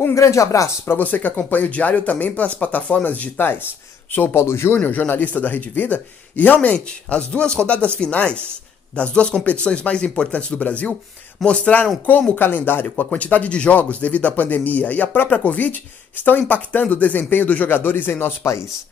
Um grande abraço para você que acompanha o Diário também pelas plataformas digitais. Sou o Paulo Júnior, jornalista da Rede Vida, e realmente, as duas rodadas finais das duas competições mais importantes do Brasil mostraram como o calendário, com a quantidade de jogos devido à pandemia e à própria Covid, estão impactando o desempenho dos jogadores em nosso país.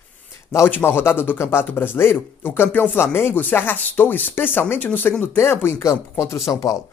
Na última rodada do Campeonato Brasileiro, o campeão Flamengo se arrastou especialmente no segundo tempo em campo contra o São Paulo.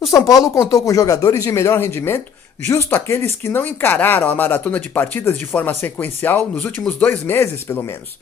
O São Paulo contou com jogadores de melhor rendimento, justo aqueles que não encararam a maratona de partidas de forma sequencial nos últimos dois meses, pelo menos.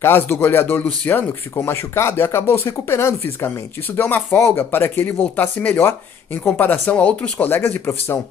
Caso do goleador Luciano, que ficou machucado e acabou se recuperando fisicamente. Isso deu uma folga para que ele voltasse melhor em comparação a outros colegas de profissão.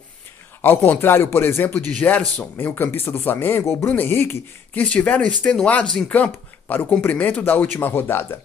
Ao contrário, por exemplo, de Gerson, meio-campista do Flamengo, ou Bruno Henrique, que estiveram extenuados em campo para o cumprimento da última rodada.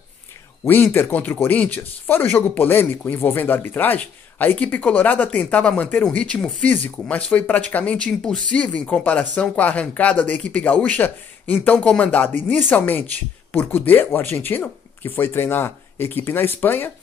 O Inter contra o Corinthians, fora o jogo polêmico envolvendo a arbitragem, a equipe colorada tentava manter um ritmo físico, mas foi praticamente impossível em comparação com a arrancada da equipe gaúcha, então comandada inicialmente por Cudê, o argentino, que foi treinar a equipe na Espanha,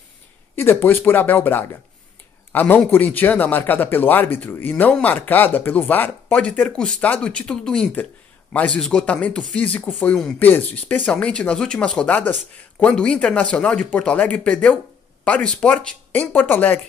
e depois por Abel Braga. A mão corintiana marcada pelo árbitro e não marcada pelo VAR pode ter custado o título do Inter, mas o esgotamento físico foi um peso, especialmente nas últimas rodadas, quando o Internacional de Porto Alegre perdeu para o esporte em Porto Alegre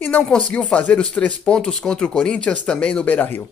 e não conseguiu fazer os três pontos contra o Corinthians também no Beira Rio.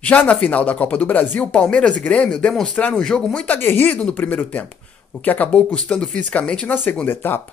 Já na final da Copa do Brasil, Palmeiras e Grêmio demonstraram um jogo muito aguerrido no primeiro tempo, o que acabou custando fisicamente na segunda etapa.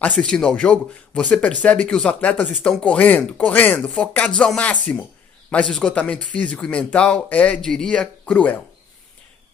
Assistindo ao jogo, você percebe que os atletas estão correndo, correndo, focados ao máximo mas o esgotamento físico e mental é, diria, cruel.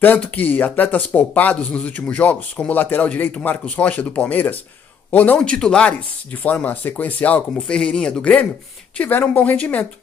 Tanto que atletas poupados nos últimos jogos, como o lateral direito Marcos Rocha do Palmeiras, ou não titulares de forma sequencial, como Ferreirinha do Grêmio, tiveram um bom rendimento.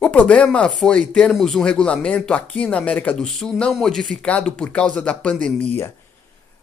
O problema foi termos um regulamento aqui na América do Sul não modificado por causa da pandemia.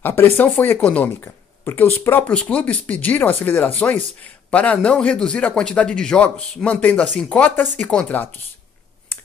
A pressão foi econômica, porque os próprios clubes pediram às federações para não reduzir a quantidade de jogos, mantendo assim cotas e contratos.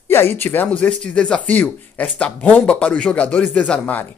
E aí tivemos este desafio, esta bomba para os jogadores desarmarem.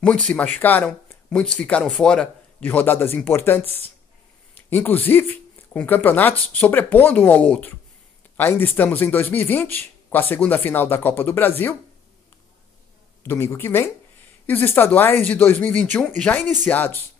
Muitos se machucaram, muitos ficaram fora de rodadas importantes, inclusive com campeonatos sobrepondo um ao outro. Ainda estamos em 2020, com a segunda final da Copa do Brasil, domingo que vem, e os estaduais de 2021 já iniciados.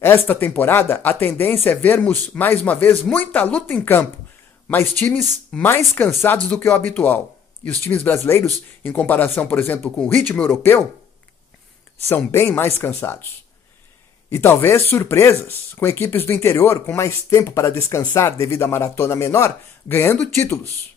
Esta temporada, a tendência é vermos mais uma vez muita luta em campo, mas times mais cansados do que o habitual. E os times brasileiros, em comparação, por exemplo, com o ritmo europeu, são bem mais cansados. E talvez surpresas, com equipes do interior com mais tempo para descansar devido à maratona menor, ganhando títulos.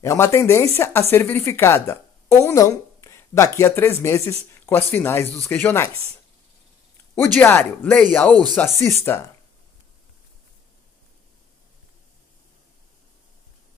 É uma tendência a ser verificada, ou não, daqui a três meses com as finais dos regionais. O Diário. Leia, ouça, assista.